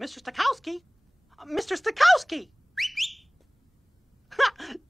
Mr. Stokowski? Uh, Mr. Stokowski!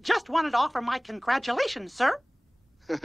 Just wanted to offer my congratulations, sir.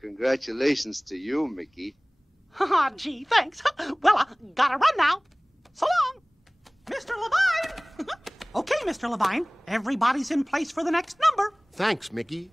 Congratulations to you, Mickey. Ah, gee, thanks. Well, I gotta run now. So long, Mr. Levine. okay, Mr. Levine. Everybody's in place for the next number. Thanks, Mickey.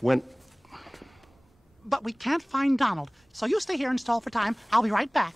When But we can't find Donald, so you stay here and stall for time. I'll be right back.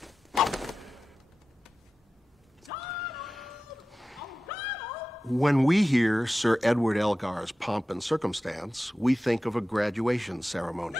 When we hear Sir Edward Elgar's pomp and circumstance, we think of a graduation ceremony.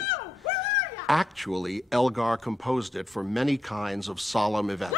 Actually, Elgar composed it for many kinds of solemn events.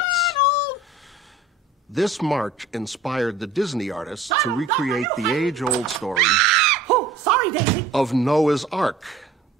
This march inspired the Disney artists to recreate the age-old story ah! Oh, sorry, Daisy. of Noah's Ark,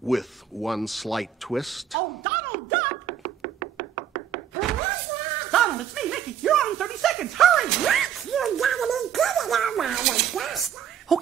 with one slight twist. Oh, Donald Duck. Donald, it's me, Mickey. You're on 30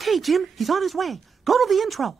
Okay, Jim, he's on his way. Go to the intro.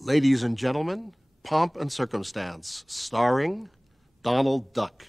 Ladies and gentlemen, Pomp and Circumstance, starring Donald Duck.